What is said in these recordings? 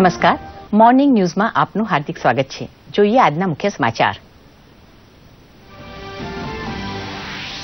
નમસ્કાર. મોર્નિંગ ન્યૂઝમાં આપનું હાર્દિક સ્વાગત છે. જોઈએ આજના મુખ્ય સમાચાર.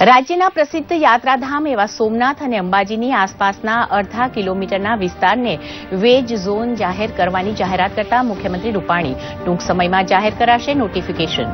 રાજ્યના પ્રસિદ્ધ યાત્રાધામ એવા સોમનાથ અને અંબાજીની આસપાસના અડધા કિલોમીટરના વિસ્તારને વેજ ઝોન જાહેર કરવાની જાહેરાત કરતા મુખ્યમંત્રી રૂપાણી ટૂંક સમયમાં જાહેર કરાશે નોટિફિકેશન.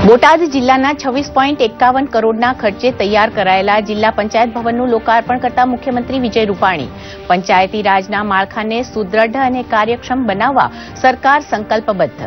બોટાદ જિલ્લાના છવ્વીસ પોઈન્ટ એકાવન કરોડના ખર્ચે તૈયાર કરાયેલા જિલ્લા પંચાયત ભવનનું લોકાર્પણ કરતા મુખ્યમંત્રી વિજય રૂપાણી. પંચાયતી રાજના માળખાને સુદ્રઢ અને કાર્યક્ષમ બનાવવા સરકાર સંકલ્પબદ્ધ.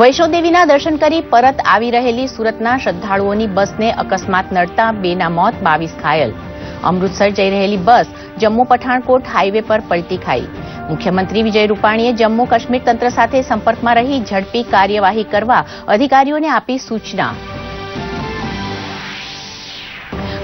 વૈષ્ણોદેવીના દર્શન કરી પરત આવી રહેલી સુરતના શ્રદ્ધાળુઓની બસને અકસ્માત નડતા બેના મોત બાવીસ ઘાયલ. અમૃતસર જઈ રહેલી બસ જમ્મુ પઠાણકોટ હાઈવે પર પલટી ખાઈ. મુખ્યમંત્રી વિજય રૂપાણીએ જમ્મુ કાશ્મીર તંત્ર સાથે સંપર્કમાં રહી ઝડપી કાર્યવાહી કરવા અધિકારીઓને આપી સૂચના.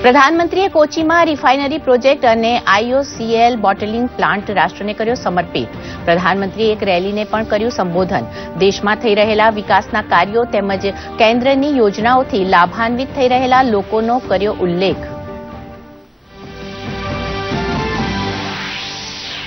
પ્રધાનમંત્રીએ કોચીમાં રિફાઇનરી પ્રોજેક્ટ અને આઈઓસીએલ બોટલિંગ પ્લાન્ટ રાષ્ટ્રને કર્યો સમર્પિત. પ્રધાનમંત્રીએ એક રેલીને પણ કર્યું સંબોધન. દેશમાં થઈ રહેલા વિકાસના કાર્યો તેમજ કેન્દ્રની યોજનાઓથી લાભાન્વિત થઈ રહેલા લોકોનો કર્યો ઉલ્લેખ.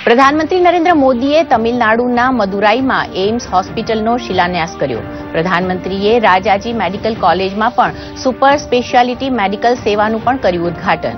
પ્રધાનમંત્રી નરેન્દ્ર મોદીએ તમિલનાડુના મદુરાઈમાં એઇમ્સ હોસ્પિટલનો શિલાન્યાસ કર્યો. પ્રધાનમંત્રીએ રાજાજી મેડિકલ કોલેજમાં પણ સુપર સ્પેશિયાલિટી મેડિકલ સેવાનું પણ કર્યું ઉદઘાટન.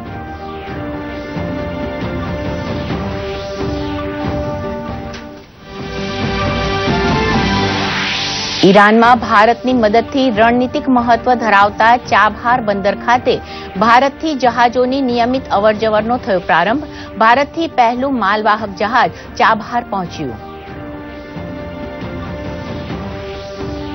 ઈરાનમાં ભારતની મદદથી રણનીતિક મહત્વ ધરાવતા ચાબહાર બંદર ખાતે ભારતથી જહાજોની નિયમિત અવરજવરનો થયો પ્રારંભ. ભારતથી પહેલું માલવાહક જહાજ ચાબહાર પહોંચ્યું.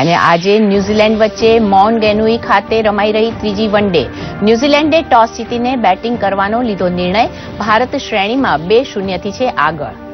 અને આજે ન્યૂઝીલેન્ડ વચ્ચે મોન ગેનુઈ ખાતે રમાઈ રહી ત્રીજી વન ડે. ન્યૂઝીલેન્ડે ટોસ જીતીને બેટિંગ કરવાનો લીધો નિર્ણય. ભારત શ્રેણીમાં બે શૂન્યથી છે આગળ.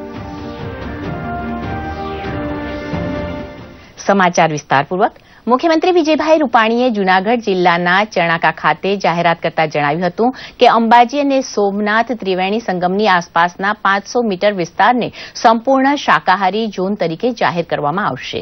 સમાચાર વિસ્તારપૂર્વક. મુખ્યમંત્રી વિજયભાઈ રૂપાણીએ જૂનાગઢ જિલ્લાના ચણાકા ખાતે જાહેરાત કરતા જણાવ્યું હતું કે અંબાજી અને સોમનાથ ત્રિવેણી સંગમની આસપાસના પાંચસો મીટર વિસ્તારને સંપૂર્ણ શાકાહારી ઝોન તરીકે જાહેર કરવામાં આવશે.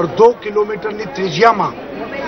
અડધો કિલોમીટરની ત્રિજ્યામાં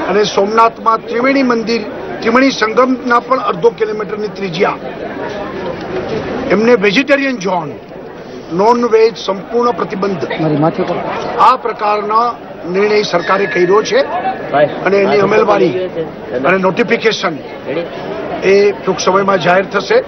અને સોમનાથમાં ત્રિવેણી મંદિર, ત્રિવેણી સંગમના પણ અડધો કિલોમીટરની ત્રિજ્યા. એમને વેજીટેરિયન ઝોન નોન વેજ સંપૂર્ણ પ્રતિબંધ. આ પ્રકારના નિર્ણય સરકારે કર્યો છે અને એની અમલવારી અને નોટિફિકેશન એ ટૂંક સમયમાં જાહેર થશે.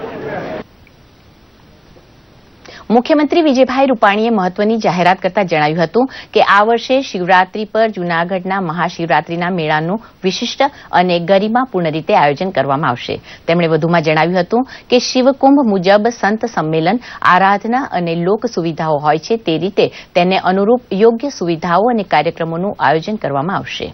મુખ્યમંત્રી વિજયભાઈ રૂપાણીએ મહત્વની જાહેરાત કરતા જણાવ્યું હતું કે આ વર્ષે શિવરાત્રી પર જૂનાગઢના મહાશિવરાત્રીના મેળાનું વિશિષ્ટ અને ગરિમાપૂર્ણ રીતે આયોજન કરવામાં આવશે. તેમણે વધુમાં જણાવ્યું હતું કે શિવકુંભ મુજબ સંત સંમેલન, આરાધના અને લોક સુવિધાઓ હોય છે તે રીતે તેને અનુરૂપ યોગ્ય સુવિધાઓ અને કાર્યક્રમોનું આયોજન કરવામાં આવશે.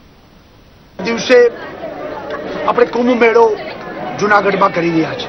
દિવસે આપણે કુંભ મેળો જૂનાગઢમાં કરી રહ્યા છે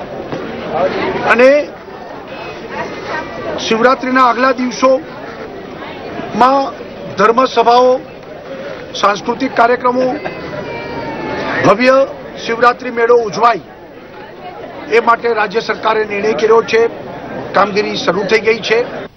અને શિવરાત્રીના આગલા દિવસોમાં ધર્મસભાઓ, સાંસ્કૃતિક કાર્યક્રમો, ભવ્ય શિવરાત્રિ મેળો ઉજવાય એ માટે રાજ્ય સરકારે નિર્ણય કર્યો છે. કામગીરી શરૂ થઈ ગઈ છે.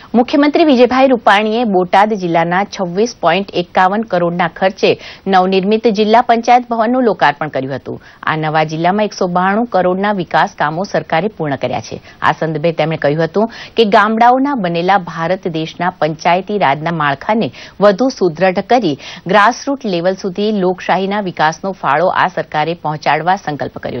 મુખ્યમંત્રી વિજયભાઈ રૂપાણીએ બોટાદ જિલ્લાના છવ્વીસ પોઈન્ટ એકાવન કરોડના ખર્ચે નવનિર્મિત જિલ્લા પંચાયત ભવનનું લોકાર્પણ કર્યું હતું. આ નવા જિલ્લામાં એકસો બાણું કરોડના વિકાસ કામો સરકારે પૂર્ણ કર્યા છે. આ સંદર્ભે તેમણે કહ્યું હતું કે ગામડાઓના બનેલા ભારત દેશના પંચાયતી રાજના માળખાને વધુ સુદ્રઢ કરી ગ્રાસરૂટ લેવલ સુધી લોકશાહીના વિકાસનો ફાળો આ સરકારે પહોંચાડવા સંકલ્પ કર્યો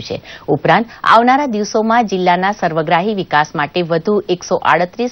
છે. ઉપરાંત, આવનારા દિવસોમાં જિલ્લાના સર્વગ્રાહી વિકાસ માટે વધુ એકસો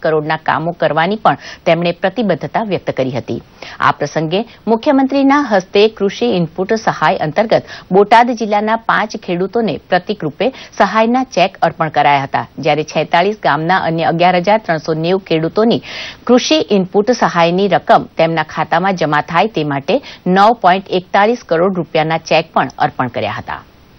કરોડના કામો કરવાની પણ તેમણે પ્રતિબદ્ધતા વ્યક્ત કરી હતી. આ પ્રસંગે મુખ્યમંત્રીના હસ્તે કૃષિ ઇનપુટ સહાય અંતર્ગત બોટાદ જિલ્લાના પાંચ ખેડૂતોને પ્રતિક રૂપે સહાયના ચેક અર્પણ કરાયા હતા. જ્યારે છેતાલીસ ગામના અન્ય અગિયાર હજાર ત્રણસો નેવું ખેડૂતોની કૃષિ ઇનપુટ સહાયની રકમ તેમના ખાતામાં જમા થાય તે માટે નવ પોઈન્ટ એકતાલીસ કરોડ રૂપિયાના ચેક પણ અર્પણ કર્યા હતા.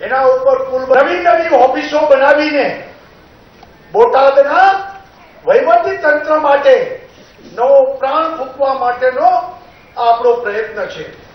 એના ઉપર નવી નવી ઓફિસો બનાવીને બોટાદના વહીવટી તંત્ર માટે નવો પ્રાણ ફૂંકવા માટેનો આપણો પ્રયત્ન છે.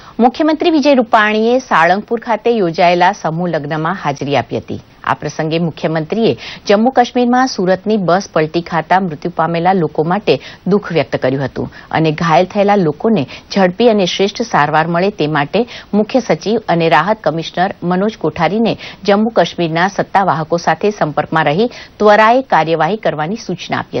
મુખ્યમંત્રી વિજય રૂપાણીએ સાળંગપુર ખાતે યોજાયેલા સમૂહ લગ્નમાં હાજરી આપી હતી. આ પ્રસંગે મુખ્યમંત્રીએ જમ્મુ કાશ્મીરમાં સુરતની બસ પલટી ખાતા મૃત્યુ પામેલા લોકો માટે દુઃખ વ્યક્ત કર્યું હતું અને ઘાયલ થયેલા લોકોને ઝડપી અને શ્રેષ્ઠ સારવાર મળે તે માટે મુખ્ય સચિવ અને રાહત કમિશનર મનોજ કોઠારીને જમ્મુ કાશ્મીરના સત્તાવાહકો સાથે સંપર્કમાં રહી ત્વરાએ કાર્યવાહી કરવાની સૂચના આપી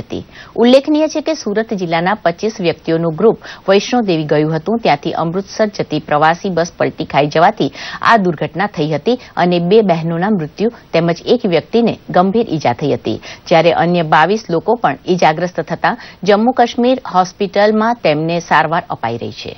હતી. ઉલ્લેખનીય છે કે સુરત જિલ્લાના પચીસ વ્યક્તિઓનું ગ્રુપ વૈષ્ણોદેવી ગયું હતું. ત્યાંથી અમૃતસર જતી પ્રવાસી બસ પલટી ખાઈ જવાથી આ દુર્ઘટના થઈ હતી અને બે બહેનોના મૃત્યુ તેમજ એક વ્યક્તિને ગંભીર ઈજા થઈ હતી. જ્યારે અન્ય બાવીસ લોકો પણ ઇજાગ્રસ્ત થતા જમ્મુ કાશ્મીર હોસ્પિટલમાં તેમને સારવાર અપાઈ રહી છે.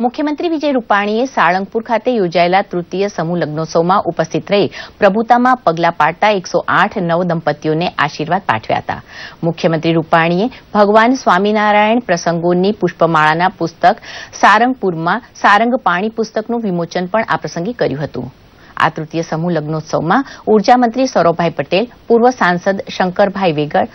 મુખ્યમંત્રી વિજય રૂપાણીએ સાળંગપુર ખાતે યોજાયેલા તૃતીય સમૂહ લગ્નોત્સવમાં ઉપસ્થિત રહી પ્રભુતામાં પગલાં પાડતા એકસો આઠ નવ દંપતીઓને આશીર્વાદ પાઠવ્યા હતા. મુખ્યમંત્રી રૂપાણીએ ભગવાન સ્વામિનારાયણ પ્રસંગોની પુષ્પમાળાના પુસ્તક સારંગપુરમાં સારંગ પાણી પુસ્તકનું વિમોચન પણ આ પ્રસંગે કર્યું હતું. આ તૃતીય સમૂહ લગ્નોત્સવમાં ઉર્જામંત્રી સૌરભભાઈ પટેલ, પૂર્વ સાંસદ શંકરભાઈ વેગડ,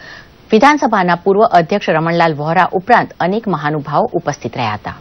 વિધાનસભાના પૂર્વ અધ્યક્ષ રમણલાલ વોહરા ઉપરાંત અનેક મહાનુભાવો ઉપસ્થિત રહ્યા હતા.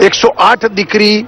એકસો આઠ દીકરી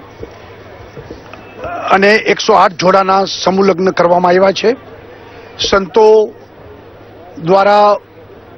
અને એકસો આઠ જોડાના સમૂહ કરવામાં આવ્યા છે. સંતો દ્વારા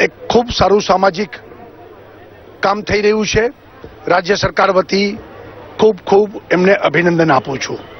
એક ખૂબ સારું સામાજિક કામ થઈ રહ્યું છે. રાજ્ય સરકાર વતી ખૂબ ખૂબ એમને અભિનંદન આપું છું.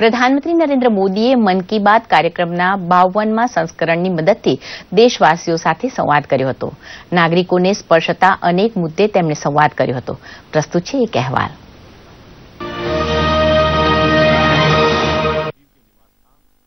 પ્રધાનમંત્રી નરેન્દ્ર મોદીએ મન કી બાત કાર્યક્રમના બાવનમાં સંસ્કરણની મદદથી દેશવાસીઓ સાથે સંવાદ કર્યો હતો નાગરિકોને સ્પર્શતા અનેક મુદ્દે તેમણે સંવાદ કર્યો હતો પ્રસ્તુત છે એક અહેવાલ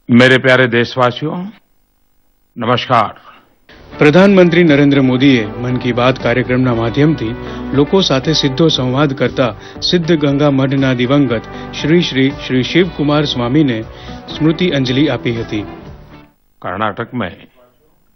मेरे प्यारे देशवासियों नमस्कार પ્રધાનમંત્રી નરેન્દ્ર મોદીએ મન કી બાત કાર્યક્રમના માધ્યમથી લોકો સાથે સીધો સંવાદ કરતા સિદ્ધ ગંગા મઠના દિવંગત શ્રી શ્રી શ્રી શિવકુમાર સ્વામીને સ્મૃતિ અંજલિ આપી હતી कर्नाटक में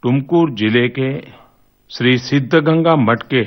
तुमकुर जिले के श्री सिद्धगंगा मठ के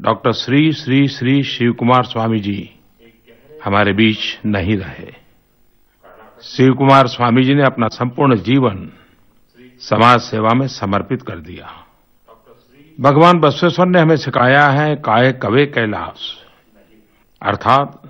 डॉक्टर श्री श्री श्री शिव कुमार स्वामी जी हमारे बीच नहीं रहे शिव कुमार स्वामी जी ने अपना संपूर्ण जीवन समाज सेवा में समर्पित कर दिया। भगवान बसवेश्वर ने हमें सिखाया है, काय कवे कैलाश। अर्थात,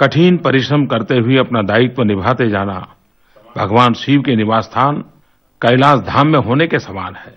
कठिन परिश्रम करते हुए अपना दायित्व निभाते जाना, भगवान शिव के निवास स्थान कैलाश धाम में होने के समान है।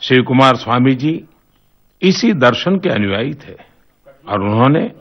शिव कुमार स्वामी जी इसी दर्शन के अनुयायी थे और उन्होंने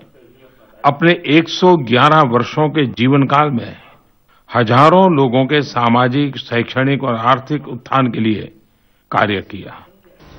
अपने 111 वर्षों के जीवन काल में हजारों लोगों के सामाजिक शैक्षणिक और आर्थिक उत्थान के लिए कार्य किया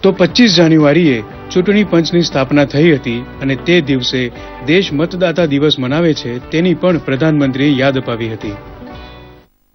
તો પચીસ જાન્યુઆરીએ ચૂંટણી પંચની સ્થાપના થઈ હતી અને તે દિવસે દેશ મતદાતા દિવસ મનાવે છે તેની પણ પ્રધાનમંત્રીએ યાદ અપાવી હતી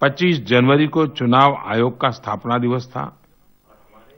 25 जनवरी को चुनाव आयोग का स्थापना दिवस था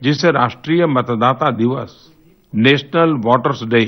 जिसे राष्ट्रीय मतदाता दिवस नेशनल वोटर्स डे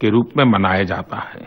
के रूप में मनाया जाता है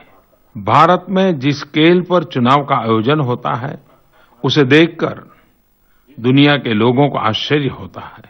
भारत में जिस स्केल पर चुनाव का आयोजन होता है उसे देखकर दुनिया के लोगों को आश्चर्य होता है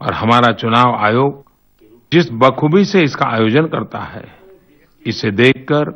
और हमारा चुनाव आयोग जिस बखूबी से इसका आयोजन करता है इसे देखकर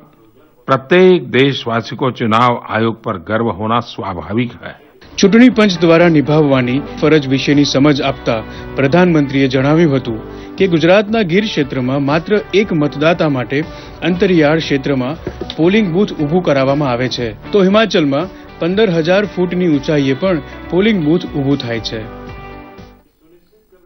प्रत्येक देशवासी को चुनाव आयोग पर गर्व होना स्वाभाविक है ચૂંટણી પંચ દ્વારા નિભાવવાની ફરજ વિશેની સમજ આપતા પ્રધાનમંત્રીએ જણાવ્યું હતું કે ગુજરાતના ગીર ક્ષેત્રમાં માત્ર એક મતદાતા માટે અંતરિયાળ ક્ષેત્રમાં પોલિંગ બૂથ ઊભું કરાવવામાં આવે છે તો હિમાચલમાં પંદર હજાર ફૂટની ઊંચાઈએ પણ પોલિંગ બૂથ ઊભું થાય છે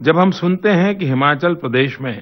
जब हम सुनते हैं कि हिमाचल प्रदेश में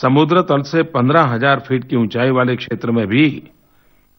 समुद्र तल से पंद्रह हजार फीट की ऊंचाई वाले क्षेत्र में भी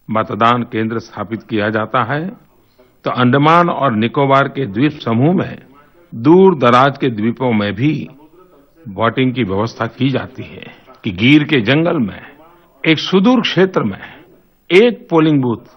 मतदान केंद्र स्थापित किया जाता है तो अंडमान और निकोबार के द्वीप समूह में दूर दराज के द्वीपों में भी वोटिंग की व्यवस्था की जाती है कि गीर के जंगल में एक सुदूर क्षेत्र में एक पोलिंग बूथ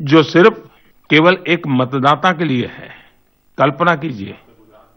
जो सिर्फ केवल एक मतदाता के लिए है कल्पना कीजिए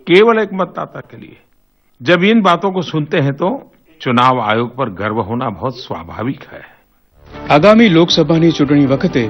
केवल एक मतदाता के लिए जब इन बातों को सुनते हैं तो चुनाव आयोग पर गर्व होना बहुत स्वाभाविक है આગામી લોકસભાની ચૂંટણી વખતે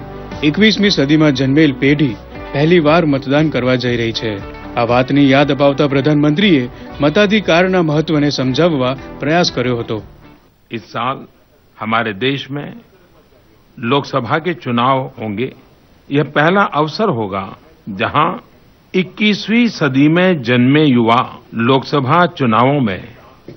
એકવીસમી સદીમાં જન્મેલ પેઢી પહેલીવાર મતદાન કરવા જઈ રહી છે આ વાતની યાદ અપાવતા પ્રધાનમંત્રીએ મતાધિકારના મહત્વને સમજાવવા પ્રયાસ કર્યો હતો इस साल हमारे देश में लोकसभा के चुनाव होंगे यह पहला अवसर होगा जहां 21वीं सदी में जन्मे युवा लोकसभा चुनावों में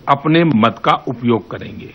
अपने मत का उपयोग करेंगे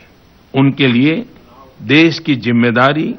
उनके लिए देश की जिम्मेदारी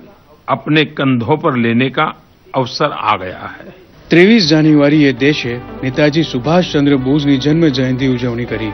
अपने कंधों पर लेने का अवसर आ गया है ત્રેવીસ જાન્યુઆરીએ દેશે નેતાજી સુભાષચંદ્ર બોઝની જન્મ જયંતિ ઉજવણી કરી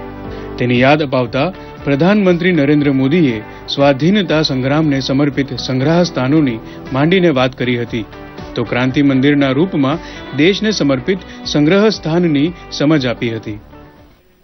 તેની યાદ અપાવતા પ્રધાનમંત્રી નરેન્દ્ર મોદીએ સ્વાધીનતા સંગ્રામને સમર્પિત સંગ્રહ સ્થાનોની માંડીને વાત કરી હતી તો ક્રાંતિ મંદિરના રૂપમાં દેશને સમર્પિત સંગ્રહ સ્થાનની સમજ આપી હતી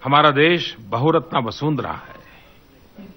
हमारा देश बहुरत्ना वसुंधरा है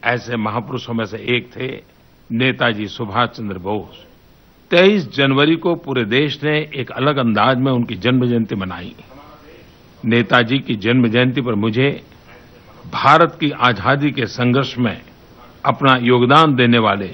ऐसे महापुरुषों में से एक थे नेताजी सुभाष चंद्र बोस 23 जनवरी को पूरे देश ने एक अलग अंदाज में उनकी जन्म जयंती मनाई नेताजी की जन्म जयंती पर मुझे भारत की आज़ादी के संघर्ष में अपना योगदान देने वाले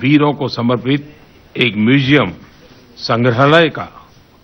वीरों को समर्पित एक म्यूज़ियम संग्रहालय का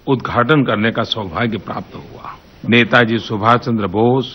उद्घाटन करने का सौभाग्य प्राप्त हुआ। नेताजी सुभाष चंद्र बोस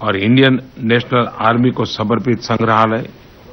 और इंडियन नेशनल आर्मी को समर्पित संग्रहालय,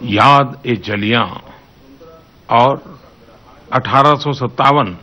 याद ए जलियाँ और अठारह सौ सत्तावन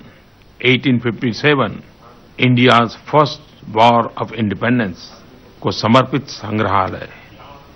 1857 India's first war of independence. को समर्पित संग्रहालय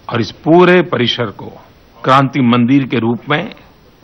और इस पूरे परिसर को क्रांति मंदिर के रूप में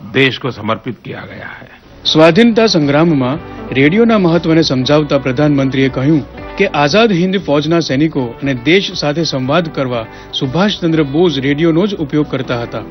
देश को समर्पित किया गया है સ્વાધીનતા સંગ્રામમાં રેડિયોના મહત્વને સમજાવતા પ્રધાનમંત્રીએ કહ્યું કે આઝાદ હિન્દ ફૌજના સૈનિકો અને દેશ સાથે સંવાદ કરવા સુભાષચંદ્ર બોઝ રેડિયોનો જ ઉપયોગ કરતા હતા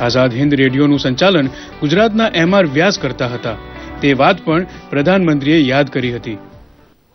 આઝાદ હિન્દ રેડિયોનું સંચાલન ગુજરાતના એમ આર વ્યાસ કરતા હતા તે વાત પણ પ્રધાનમંત્રીએ યાદ કરી હતી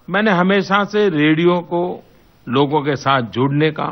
मैंने हमेशा से रेडियो को लोगों के साथ जुड़ने का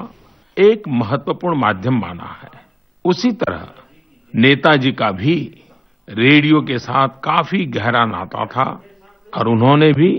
एक महत्वपूर्ण माध्यम माना है। उसी तरह नेताजी का भी रेडियो के साथ काफ़ी गहरा नाता था और उन्होंने भी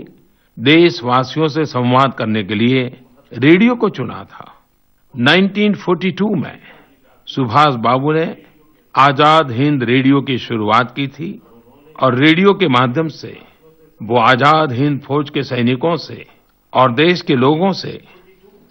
देशवासियों से संवाद करने के लिए रेडियो को चुना था। 1942 में सुभाष बाबू ने आज़ाद हिंद रेडियो की शुरुआत की थी और रेडियो के माध्यम से वो आज़ाद हिंद फौज के सैनिकों से और देश के लोगों से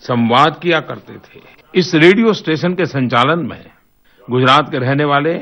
संवाद किया करते थे इस रेडियो स्टेशन के संचालन में गुजरात के रहने वाले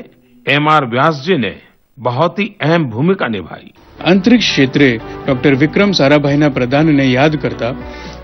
एम आर व्यास जी ने बहुत ही अहम भूमिका निभाई અંતરિક્ષ ક્ષેત્રે ડોક્ટર વિક્રમ સારાભાઈના પ્રદાનને યાદ કરતા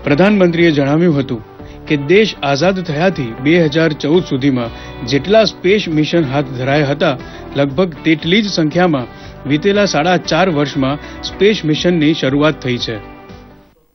પ્રધાનમંત્રીએ જણાવ્યું હતું કે દેશ આઝાદ થયાથી બે હજાર ચૌદ સુધીમાં જેટલા સ્પેસ મિશન હાથ ધરાયા હતા લગભગ તેટલી જ સંખ્યામાં વીતેલા સાડા ચાર વર્ષમાં સ્પેસ મિશનની શરૂઆત થઈ છે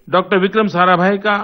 डॉक्टर विक्रम साराभाई का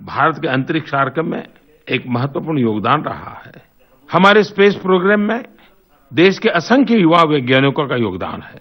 भारत के अंतरिक्ष कार्यक्रम में एक महत्वपूर्ण योगदान रहा है। हमारे स्पेस प्रोग्राम में देश के असंख्य युवा वैज्ञानिकों का योगदान है।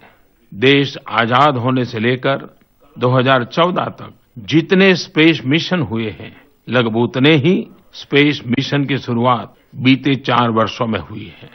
देश आज़ाद होने से लेकर 2014 तक जितने स्पेस मिशन हुए हैं, लगभग उतने ही स्पेस मिशन की शुरुआत बीते चार वर्षों में हुई है।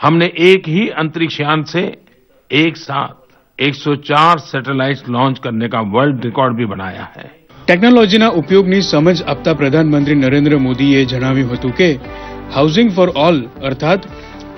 हमने एक ही अंतरिक्ष यान से एक साथ 104 सैटेलाइट्स लॉन्च करने का वर्ल्ड रिकॉर्ड भी बनाया है। ટેકનોલોજીના ઉપયોગની સમજ આપતા પ્રધાનમંત્રી નરેન્દ્ર મોદીએ જણાવ્યું હતું કે હાઉસિંગ ફોર ઓલ અર્થાત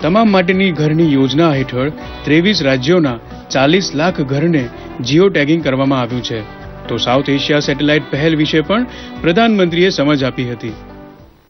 તમામ માટેની ઘરની યોજના હેઠળ ત્રેવીસ રાજ્યોના ચાલીસ લાખ ઘરને જીઓ ટેગિંગ કરવામાં આવ્યું છે તો સાઉથ એશિયા સેટેલાઇટ પહેલ વિશે પણ પ્રધાનમંત્રીએ સમજ આપી હતી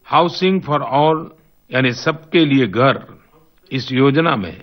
हाउसिंग फॉर ऑल यानी सबके लिए घर इस योजना में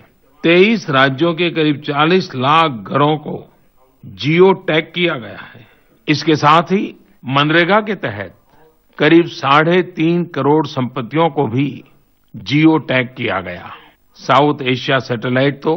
23 राज्यों के करीब 40 लाख घरों को जियो टैग किया गया है इसके साथ ही मनरेगा के तहत करीब साढ़े तीन करोड़ संपत्तियों को भी जियो टैग किया गया। साउथ एशिया सैटेलाइट तो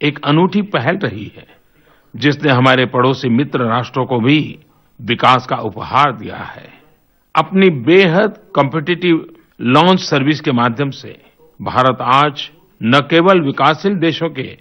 एक अनूठी पहल रही है, जिसने हमारे पड़ोसी मित्र राष्ट्रों को भी विकास का उपहार दिया है। अपनी बेहद कॉम्पिटिटिव लॉन्च सर्विस के माध्यम से भारत आज न केवल विकासशील देशों के,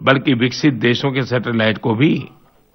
बल्कि विकसित देशों के सैटेलाइट को भी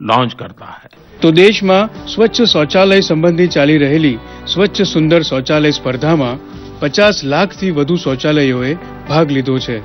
लॉन्च करता है તો દેશમાં સ્વચ્છ શૌચાલય સંબંધી ચાલી રહેલી સ્વચ્છ સુંદર શૌચાલય સ્પર્ધામાં પચાસ લાખથી વધુ શૌચાલયોએ ભાગ લીધો છે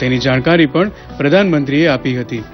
તેની જાણકારી પણ પ્રધાનમંત્રીએ આપી હતી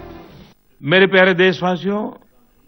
मेरे प्यारे देशवासियों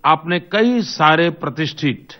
आपने कई सारे प्रतिष्ठित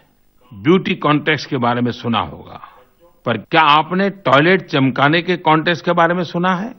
ब्यूटी कॉन्टेस्ट के बारे में सुना होगा पर क्या आपने टॉयलेट चमकाने के कॉन्टेस्ट के बारे में सुना है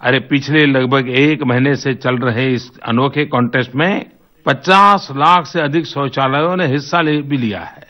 अरे पिछले लगभग एक महीने से चल रहे इस अनोखे कॉन्टेस्ट में 50 लाख से अधिक शौचालयों ने हिस्सा ले भी लिया है।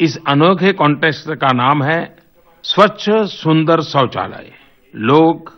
इस अनोखे कॉन्टेस्ट का नाम है स्वच्छ सुंदर शौचालय। लोग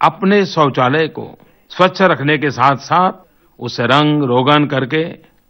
अपने शौचालय को स्वच्छ रखने के साथ साथ उसे रंग रोगन करके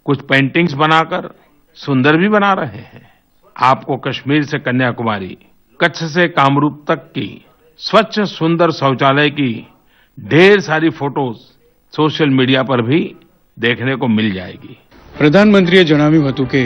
कुछ पेंटिंग्स बनाकर सुंदर भी बना रहे हैं। आपको कश्मीर से कन्याकुमारी, कच्छ से कामरूप तक की स्वच्छ सुंदर शौचालय की ढेर सारी फ़ोटोज़ सोशल मीडिया पर भी देखने को मिल जाएगी પ્રધાનમંત્રીએ જણાવ્યું હતું કે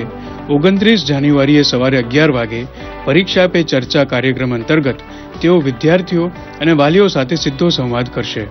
ઓગણત્રીસ જાન્યુઆરીએ સવારે અગિયાર વાગે પરીક્ષા પે ચર્ચા કાર્યક્રમ અંતર્ગત તેઓ વિદ્યાર્થીઓ અને વાલીઓ સાથે સીધો સંવાદ કરશે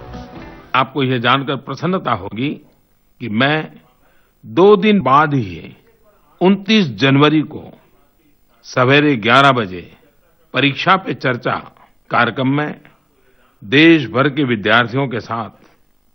आपको यह जानकर प्रसन्नता होगी कि मैं दो दिन बाद ही 29 जनवरी को सवेरे 11 बजे परीक्षा पे चर्चा कार्यक्रम में देश भर के विद्यार्थियों के साथ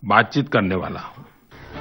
बातचीत करने वाला हूं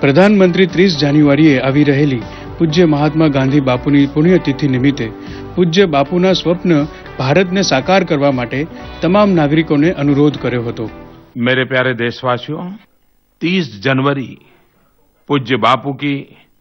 પ્રધાનમંત્રી ત્રીસ જાન્યુઆરીએ આવી રહેલી પૂજ્ય મહાત્મા ગાંધી બાપુની પુણ્યતિથિ નિમિત્તે પૂજ્ય બાપુના સ્વપ્ન ભારતને સાકાર કરવા માટે તમામ નાગરિકોને અનુરોધ કર્યો હતો मेरे प्यारे देशवासियों 30 जनवरी पूज्य बापू की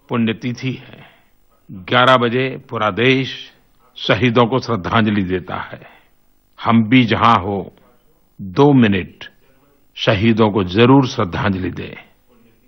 पुण्यतिथि है 11 बजे पूरा देश शहीदों को श्रद्धांजलि देता है हम भी जहां हो दो मिनट शहीदों को जरूर श्रद्धांजलि दें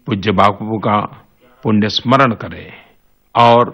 पूज्य बापू का पुण्य स्मरण करें और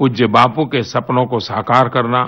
पूज्य बापू के सपनों को साकार करना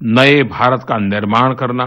नए भारत का निर्माण करना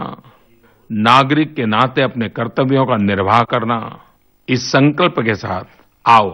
नागरिक के नाते अपने कर्तव्यों का निर्वाह करना इस संकल्प के साथ आओ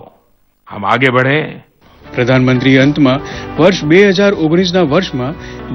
हम आगे बढ़ें પ્રધાનમંત્રીએ અંતમાં વર્ષ બે હજાર ઓગણીસના વર્ષમાં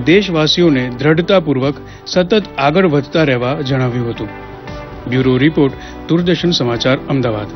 દેશવાસીઓને દ્રઢતાપૂર્વક સતત આગળ વધતા રહેવા જણાવ્યું હતું બ્યુરો રિપોર્ટ દૂરદર્શન સમાચાર અમદાવાદ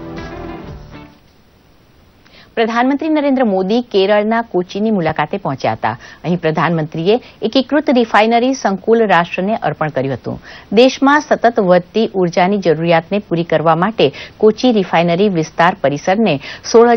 પ્રધાનમંત્રી નરેન્દ્ર મોદી કેરળના કોચીની મુલાકાતે પહોંચ્યા હતા. અહીં પ્રધાનમંત્રીએ એકીકૃત રિફાઇનરી સંકુલ રાષ્ટ્રને અર્પણ કર્યું હતું. દેશમાં સતત વધતી ઉર્જાની જરૂરિયાતને પૂરી કરવા માટે કોચી રિફાઇનરી વિસ્તાર પરિસરને સોળ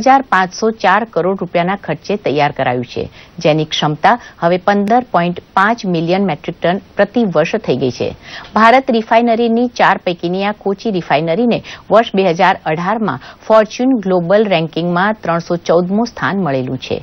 કરોડ રૂપિયાના ખર્ચે તૈયાર કરાયું છે. જેની ક્ષમતા હવે પંદર પાંચ મિલિયન મેટ્રિક ટન પ્રતિ વર્ષ થઈ ગઈ છે. ભારત રિફાઇનરીની ચાર પૈકીની આ કોચી રિફાઇનરીને વર્ષ બે હજાર અઢારમાં ફોર્ચ્યુન ગ્લોબલ રેન્કિંગમાં ત્રણસો ચૌદમું સ્થાન મળેલું છે.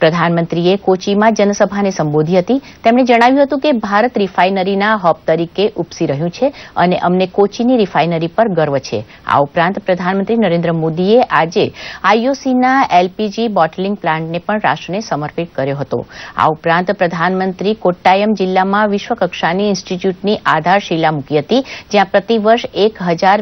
પ્રધાનમંત્રીએ કોચીમાં જનસભાને સંબોધી હતી. તેમણે જણાવ્યું હતું કે ભારત રિફાઇનરીના હબ તરીકે ઉપસી રહ્યું છે અને અમને કોચીની રિફાઇનરી પર ગર્વ છે. આ ઉપરાંત પ્રધાનમંત્રી નરેન્દ્ર મોદીએ આજે આઈઓસીના એલપીજી બોટલિંગ પ્લાન્ટને પણ રાષ્ટ્રને સમર્પિત કર્યો હતો. આ ઉપરાંત પ્રધાનમંત્રી કોટ્ટાયમ જિલ્લામાં વિશ્વકક્ષાની ઇન્સ્ટિટ્યૂટની આધારશિલા મૂકી હતી, જ્યાં પ્રતિવર્ષ એક હજાર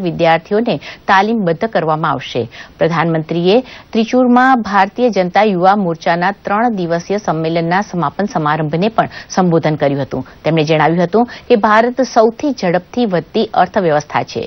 વિદ્યાર્થીઓને તાલીમબદ્ધ કરવામાં આવશે. પ્રધાનમંત્રીએ ત્રિચુરમાં ભારતીય જનતા યુવા મોરચાના ત્રણ દિવસીય સંમેલનના સમાપન સમારંભને પણ સંબોધન કર્યું હતું. તેમણે જણાવ્યું હતું કે ભારત સૌથી ઝડપથી વધતી અર્થવ્યવસ્થા છે.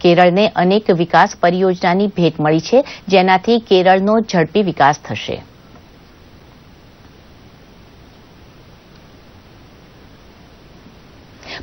કેરળને અનેક વિકાસ પરિયોજનાની ભેટ મળી છે, જેનાથી કેરળનો ઝડપી વિકાસ થશે.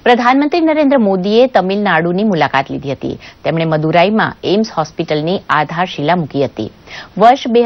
પ્રધાનમંત્રી નરેન્દ્ર મોદીએ તમિલનાડુની મુલાકાત લીધી હતી. તેમણે મદુરાઈમાં એમ્સ હોસ્પિટલની આધારશિલા મૂકી હતી. વર્ષ બે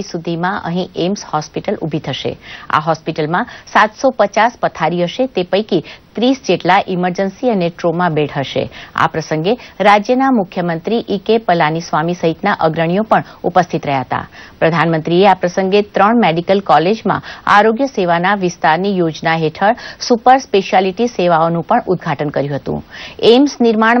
સુધીમાં અહીં એમ્સ હોસ્પિટલ ઊભી થશે. આ હોસ્પિટલમાં સાતસો પચાસ પથારી હશે, તે પૈકી ત્રીસ જેટલા ઇમરજન્સી અને ટ્રોમા બેડ હશે. આ પ્રસંગે રાજ્યના મુખ્યમંત્રી ઈ કે પલાનીસ્વામી સહિતના અગ્રણીઓ પણ ઉપસ્થિત રહ્યા હતા. પ્રધાનમંત્રીએ આ પ્રસંગે ત્રણ મેડિકલ કોલેજમાં આરોગ્ય સેવાના વિસ્તારની યોજના હેઠળ સુપર સ્પેશિયાલિટી સેવાઓનું પણ ઉદઘાટન કર્યું હતું. એમ્સ નિર્માણ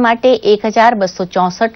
માટે એક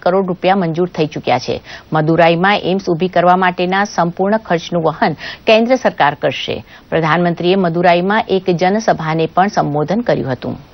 કરોડ રૂપિયા મંજૂર થઈ ચૂક્યા છે. મદુરાઈમાં એમ્સ ઊભી કરવા માટેના સંપૂર્ણ ખર્ચનું વહન કેન્દ્ર સરકાર કરશે. પ્રધાનમંત્રીએ મદુરાઈમાં એક જનસભાને પણ સંબોધન કર્યું હતું.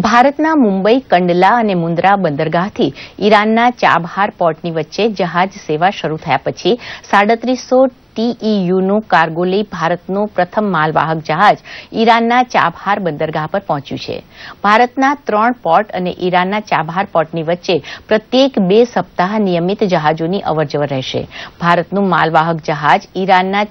ભારતના મુંબઈ, કંડલા અને મુન્દ્રા બંદરગાહથી ઈરાનના ચાબહાર પોર્ટની વચ્ચે જહાજ સેવા શરૂ થયા પછી સાડત્રીસો ટીઈયુનું કાર્ગો લઈ ભારતનું પ્રથમ માલવાહક જહાજ ઈરાનના ચાબહાર બંદરગાહ પર પહોંચ્યું છે. ભારતના ત્રણ પોર્ટ અને ઈરાનના ચાબહાર પોર્ટની વચ્ચે પ્રત્યેક બે સપ્તાહ નિયમિત જહાજોની અવરજવર રહેશે. ભારતનું માલવાહક જહાજ ઈરાનના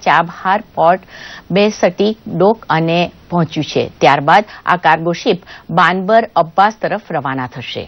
ચાબહાર પોર્ટ બેસટી ડોક અને પહોંચ્યું છે. ત્યારબાદ આ કાર્ગો શિપ બાનબર અબ્બાસ તરફ રવાના થશે.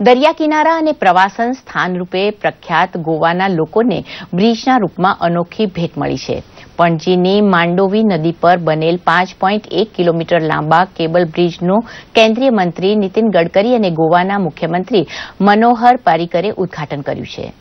દરિયા કિનારા અને પ્રવાસન સ્થાન રૂપે પ્રખ્યાત ગોવાના લોકોને બ્રિજના રૂપમાં અનોખી ભેટ મળી છે. પણજીની માંડોવી નદી પર બનેલ પાંચ પોઈન્ટ એક કિલોમીટર લાંબા કેબલ બ્રિજનું કેન્દ્રીય મંત્રી નીતિન ગડકરી અને ગોવાના મુખ્યમંત્રી મનોહર પારીકરે ઉદઘાટન કર્યું છે.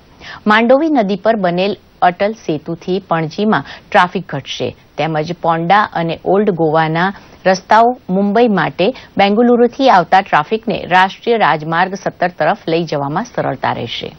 માંડોવી નદી પર બનેલ અટલ સેતુથી પણજીમાં ટ્રાફિક ઘટશે. તેમજ પોન્ડા અને ઓલ્ડ ગોવાના રસ્તાઓ મુંબઈ માટે બેંગલુરુથી આવતા ટ્રાફિકને રાષ્ટ્રીય રાજમાર્ગ સત્તર તરફ લઈ જવામાં સરળતા રહેશે.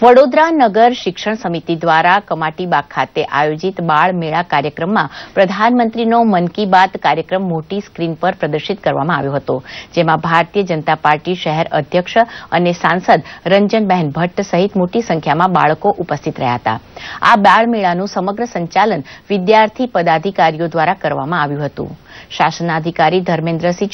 વડોદરા નગર શિક્ષણ સમિતિ દ્વારા કમાટીબાગ ખાતે આયોજિત બાળ મેળા કાર્યક્રમમાં પ્રધાનમંત્રીનો મન કી બાત કાર્યક્રમ મોટી સ્ક્રીન પર પ્રદર્શિત કરવામાં આવ્યો હતો, જેમાં ભારતીય જનતા પાર્ટી શહેર અધ્યક્ષ અને સાંસદ રંજનબહેન ભટ્ટ સહિત મોટી સંખ્યામાં બાળકો ઉપસ્થિત રહ્યા હતા. આ બાળ મેળાનું સમગ્ર સંચાલન વિદ્યાર્થી પદાધિકારીઓ દ્વારા કરવામાં આવ્યું હતું. શાસનાધિકારી ધર્મેન્દ્રસિંહ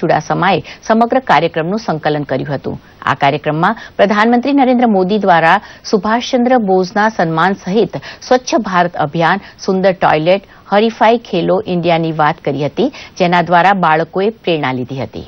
ચુડાસમાએ સમગ્ર કાર્યક્રમનું સંકલન કર્યું હતું. આ કાર્યક્રમમાં પ્રધાનમંત્રી નરેન્દ્ર મોદી દ્વારા સુભાષચંદ્ર બોઝના સન્માન સહિત સ્વચ્છ ભારત અભિયાન, સુંદર ટોયલેટ, હરીફાઈ ખેલો ઇન્ડિયાની વાત કરી હતી, જેના દ્વારા બાળકોએ પ્રેરણા લીધી હતી.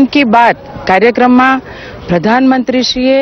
મન કી બાત કાર્યક્રમમાં પ્રધાનમંત્રીશ્રીએ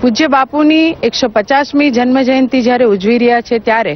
પૂજ્ય બાપુની એકસો પચાસમી જન્મ જયંતિ જ્યારે ઉજવી રહ્યા છે ત્યારે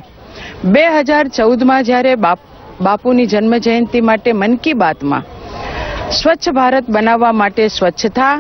બે હજાર ચૌદમાં જ્યારે બાપુની જન્મ જયંતિ માટે મન કી બાતમાં સ્વચ્છ ભારત બનાવવા માટે સ્વચ્છતા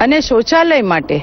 અને શૌચાલય માટે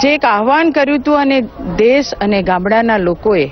જે એક આહવાન કર્યું હતું અને દેશ અને ગામડાના લોકોએ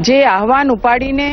જે આહવાન ઉપાડીને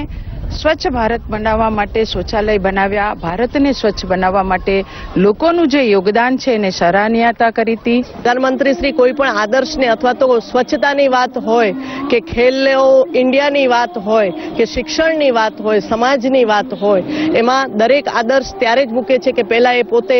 સ્વચ્છ ભારત બનાવવા માટે શૌચાલય બનાવ્યા. ભારતને સ્વચ્છ બનાવવા માટે લોકોનું જે યોગદાન છે એને સરાહનીયતા કરી હતી. પ્રધાનમંત્રી શ્રી કોઈ પણ આદર્શને અથવા તો સ્વચ્છતાની વાત હોય કે ખેલો ઇન્ડિયાની વાત હોય કે શિક્ષણની વાત હોય, સમાજની વાત હોય, એમાં દરેક આદર્શ ત્યારે જ મૂકે છે કે પહેલા એ પોતે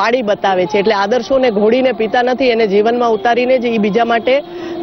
પાડી બતાવે છે એટલે આદર્શોને ઘોડીને પીતા નથી, એને જીવનમાં ઉતારીને જ એ બીજા માટે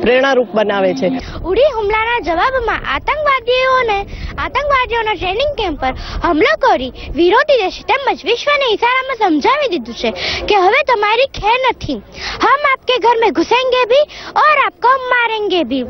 પ્રેરણારૂપ બનાવે છે. ઉડી હુમલાના જવાબમાં આતંકવાદીઓને, આતંકવાદીઓના ટ્રેનિંગ કેમ્પ પર હુમલો કરી વિરોધી દેશ તેમજ વિશ્વને ઇશારામાં સમજાવી દીધું છે કે હવે તમારી ખેર નથી. હમ આપકે ઘર મેં ઘુસેંગે ભી ઓર આપકો મારેંગે ભી.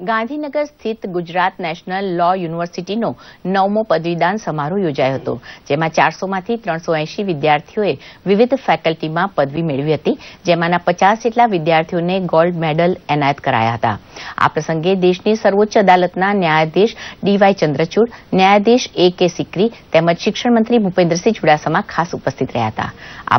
ગાંધીનગર સ્થિત ગુજરાત નેશનલ લો યુનિવર્સિટીનો નવમો પદવીદાન સમારોહ યોજાયો હતો, જેમાં ચારસોમાંથી ત્રણસો એંશી વિદ્યાર્થીઓએ વિવિધ ફેકલ્ટીમાં પદવી મેળવી હતી, જેમાંના પચાસ જેટલા વિદ્યાર્થીઓને ગોલ્ડ મેડલ એનાયત કરાયા હતા. આ પ્રસંગે દેશની સર્વોચ્ચ અદાલતના ન્યાયાધીશ ડીવાય ચંદ્રચૂડ, ન્યાયાધીશ એ કે સિકરી તેમજ શિક્ષણ મંત્રી ભૂપેન્દ્રસિંહ ચુડાસમા ખાસ ઉપસ્થિત રહ્યા હતા. આ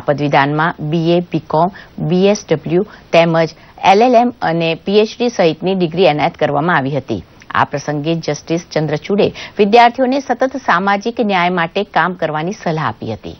પદવીદાનમાં બીએ બીકોમ બીએસડબલ્યુ તેમજ એલએલએમ અને પીએચડી સહિતની ડિગ્રી એનાયત કરવામાં આવી હતી. આ પ્રસંગે જસ્ટિસ ચંદ્રચૂડે વિદ્યાર્થીઓને સતત સામાજિક ન્યાય માટે કામ કરવાની સલાહ આપી હતી.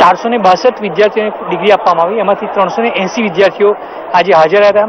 ચારસો ને બાસઠ વિદ્યાર્થીઓને ડિગ્રી આપવામાં આવી. એમાંથી ત્રણસો ને એંસી વિદ્યાર્થીઓ આજે હાજર હતા.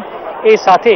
એ સાથે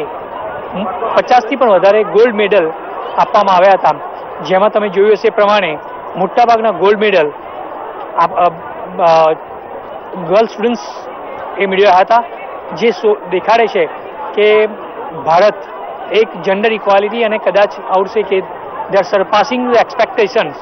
પચાસથી પણ વધારે ગોલ્ડ મેડલ આપવામાં આવ્યા હતા. જેમાં તમે જોયું હશે પ્રમાણે મોટાભાગના ગોલ્ડ મેડલ ગર્લ સ્ટુડન્ટ્સ એ મેળવ્યા હતા જે દેખાડે છે કે ભારત એક જેન્ડર ઇક્વાલિટી અને કદાચ આવડશે કે they are surpassing the expectations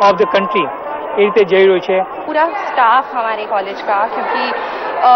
of the country ये રીતે જઈ રહ્યો છે पूरा स्टाफ हमारे कॉलेज का क्योंकि अ,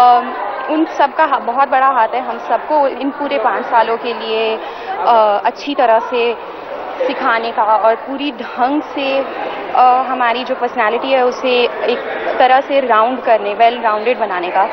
उन सब का हा- बहुत बड़ा हाथ है हम सबको इन पूरे पाँच सालों के लिए अ, अच्छी तरह से सिखाने का और पूरी ढंग से अ, हमारी जो पर्सनालिटी है उसे एक तरह से राउंड करने वेल राउंडेड बनाने का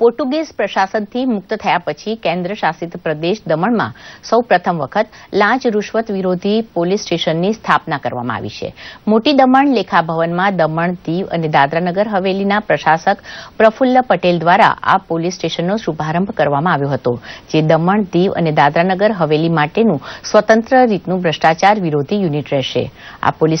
પોર્ટુગીઝ પ્રશાસનથી મુક્ત થયા પછી કેન્દ્ર શાસિત પ્રદેશ દમણમાં સૌ પ્રથમ વખત લાંચ રૂશ્વત વિરોધી પોલીસ સ્ટેશનની સ્થાપના કરવામાં આવી છે. મોટી દમણ લેખાભવનમાં દમણ, દીવ અને દાદરાનગર હવેલીના પ્રશાસક પ્રફુલ્લ પટેલ દ્વારા આ પોલીસ સ્ટેશનનો શુભારંભ કરવામાં આવ્યો હતો, જે દમણ, દીવ અને દાદરાનગર હવેલી માટેનું સ્વતંત્ર રીતનું ભ્રષ્ટાચાર વિરોધી યુનિટ રહેશે. આ પોલીસ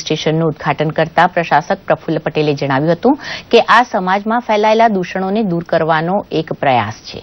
સ્ટેશનનું ઉદઘાટન કરતા પ્રશાસક પ્રફુલ્લ પટેલે જણાવ્યું હતું કે આ સમાજમાં ફેલાયેલા દૂષણોને દૂર કરવાનો એક પ્રયાસ છે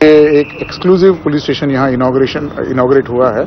ये एक एक्सक्लूसिव पुलिस स्टेशन यहाँ इनॉग्रेशन इनॉग्रेट हुआ है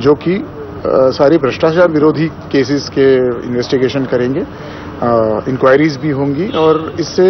जो कि अ, सारी भ्रष्टाचार विरोधी केसेस के इन्वेस्टिगेशन करेंगे इंक्वायरीज भी होंगी और इससे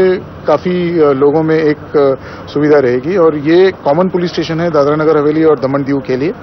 काफ़ी लोगों में एक सुविधा रहेगी। और ये कॉमन पुलिस स्टेशन है दादरा नगर हवेली और दमन दीव के लिए।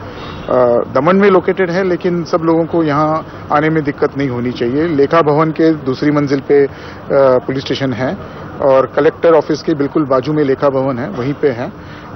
दमन में लोकेटेड है, लेकिन सब लोगों को यहाँ आने में दिक्कत नहीं होनी चाहिए। लेखा भवन के दूसरी मंजिल पे पुलिस स्टेशन है और कलेक्टर ऑफ़िस के बिल्कुल बाजू में लेखा भवन है, वहीं पे है।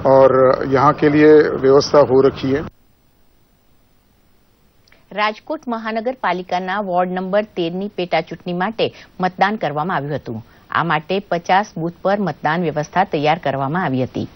और यहाँ के लिए व्यवस्था हो रखी है। રાજકોટ મહાનગરપાલિકાના વોર્ડ નંબર તેરની પેટા ચૂંટણી માટે મતદાન કરવામાં આવ્યું હતું. આ માટે પચાસ બૂથ પર મતદાન વ્યવસ્થા તૈયાર કરવામાં આવી હતી.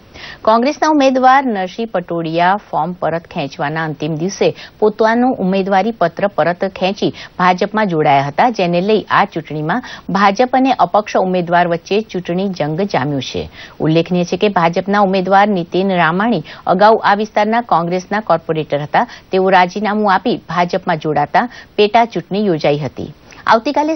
કોંગ્રેસના ઉમેદવાર નરસિંહ પટોડિયા ફોર્મ પરત ખેંચવાના અંતિમ દિવસે પોતાનું ઉમેદવારી પત્ર પરત ખેંચી ભાજપમાં જોડાયા હતા, જેને લઈ આ ચૂંટણીમાં ભાજપ અને અપક્ષ ઉમેદવાર વચ્ચે ચૂંટણી જંગ જામ્યું છે. ઉલ્લેખનીય છે કે ભાજપના ઉમેદવાર નીતિન રામાણી અગાઉ આ વિસ્તારના કોંગ્રેસના કોર્પોરેટર હતા. તેઓ રાજીનામું આપી ભાજપમાં જોડાતા પેટા ચૂંટણી યોજાઈ હતી. આવતીકાલે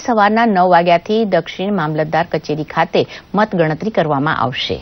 સવારના નવ વાગ્યાથી દક્ષિણ મામલતદાર કચેરી ખાતે મતગણતરી કરવામાં આવશે.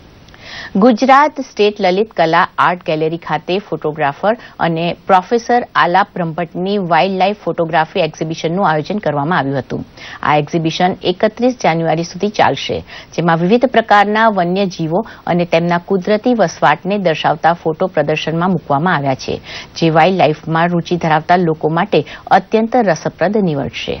Gujarat state Lalit Kala art gallery ખાતે ફોટોગ્રાફર અને પ્રોફેસર આલાપ બ્રહ્મભટ્ટની વાઇલ્ડ લાઇફ ફોટોગ્રાફી એક્ઝિબિશનનું આયોજન કરવામાં આવ્યું હતું. આ એક્ઝિબિશન એકત્રીસ જાન્યુઆરી સુધી ચાલશે, જેમાં વિવિધ પ્રકારના વન્યજીવો અને તેમના કુદરતી વસવાટને દર્શાવતા ફોટો પ્રદર્શનમાં મૂકવામાં આવ્યા છે, જે વાઇલ્ડ લાઇફમાં રૂચિ ધરાવતા લોકો માટે અત્યંત રસપ્રદ નીવડશે.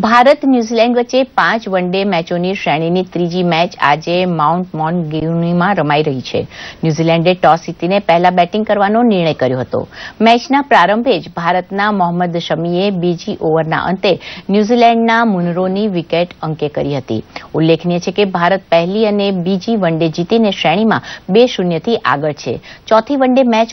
ભારત ન્યૂઝીલેન્ડ વચ્ચે પાંચ વન ડે મેચોની શ્રેણીની ત્રીજી મેચ આજે માઉન્ટ મોન્ટગ્યુનીમાં રમાઈ રહી છે. ન્યૂઝીલેન્ડે ટોસ જીતીને પહેલા બેટિંગ કરવાનો નિર્ણય કર્યો હતો. મેચના પ્રારંભે જ ભારતના મોહમ્મદ શમીએ બીજી ઓવરના અંતે ન્યૂઝીલેન્ડના મુનરોની વિકેટ અંકે કરી હતી. ઉલ્લેખનીય છે કે ભારત પહેલી અને બીજી વન ડે જીતીને શ્રેણીમાં બે શૂન્યથી આગળ છે. ચોથી વન ડે મેચ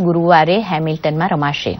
ગુરુવારે હેમિલ્ટનમાં રમાશે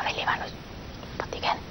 હવે લેવાનું પતી ગયા ને?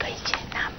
કઈ છે નામ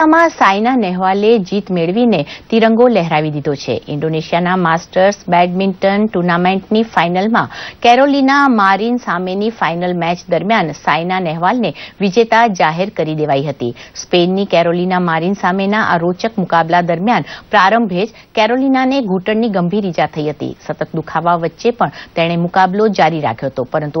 માં સાયના નેહવાલે જીત મેળવીને તિરંગો લહેરાવી દીધો છે. ઇન્ડોનેશિયાના માસ્ટર્સ બેડમિન્ટન ટુર્નામેન્ટની ફાઇનલમાં કેરોલિના મારિન સામેની ફાઇનલ મેચ દરમિયાન સાયના નેહવાલને વિજેતા જાહેર કરી દેવાઈ હતી. સ્પેનની કેરોલિના મારિન સામેના આ રોચક મુકાબલા દરમિયાન પ્રારંભે જ કેરોલિનાને ઘૂંટણની ગંભીર ઈજા થઈ હતી. સતત દુખાવા વચ્ચે પણ તેણે મુકાબલો જારી રાખ્યો હતો, પરંતુ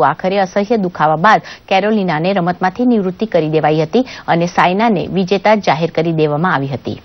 આખરે અસહ્ય દુખાવા બાદ કેરોલિનાને રમતમાંથી નિવૃત્તિ કરી દેવાઈ હતી અને સાયનાને વિજેતા જાહેર કરી દેવામાં આવી હતી.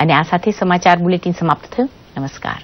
અને આ સાથે સમાચાર બુલેટિન સમાપ્ત થયું. નમસ્કાર.